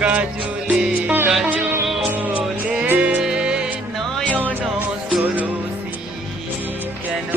কাজলে কাজলে নয়ন সরসি কেন?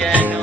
again.